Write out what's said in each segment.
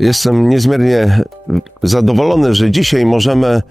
Jestem niezmiernie zadowolony, że dzisiaj możemy e,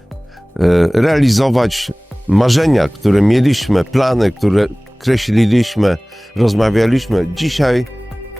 realizować marzenia, które mieliśmy, plany, które kreśliliśmy, rozmawialiśmy. Dzisiaj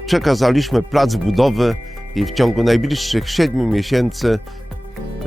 przekazaliśmy plac budowy i w ciągu najbliższych 7 miesięcy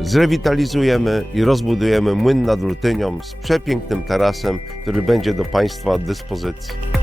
zrewitalizujemy i rozbudujemy młyn nad Lutynią z przepięknym tarasem, który będzie do Państwa dyspozycji.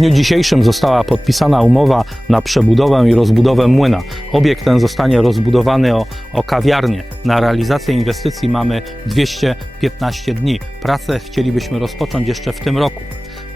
Dniu dzisiejszym została podpisana umowa na przebudowę i rozbudowę młyna. Obiekt ten zostanie rozbudowany o, o kawiarnię. Na realizację inwestycji mamy 215 dni. Pracę chcielibyśmy rozpocząć jeszcze w tym roku.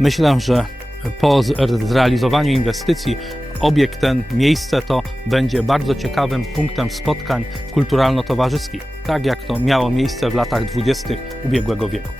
Myślę, że po zrealizowaniu inwestycji obiekt ten, miejsce to będzie bardzo ciekawym punktem spotkań kulturalno-towarzyskich, tak jak to miało miejsce w latach 20. ubiegłego wieku.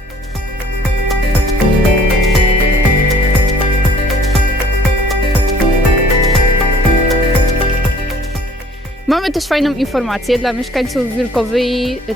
Mamy też fajną informację dla mieszkańców Wilkowy,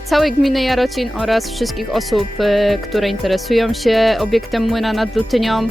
całej gminy Jarocin oraz wszystkich osób, e, które interesują się obiektem Młyna nad Lutynią.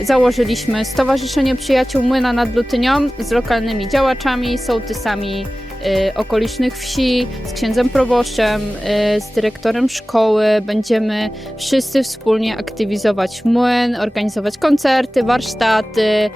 Założyliśmy Stowarzyszenie Przyjaciół Młyna nad Lutynią z lokalnymi działaczami, sołtysami e, okolicznych wsi, z księdzem proboszczem, e, z dyrektorem szkoły. Będziemy wszyscy wspólnie aktywizować młyn, organizować koncerty, warsztaty,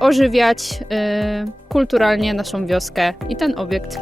ożywiać e, kulturalnie naszą wioskę i ten obiekt.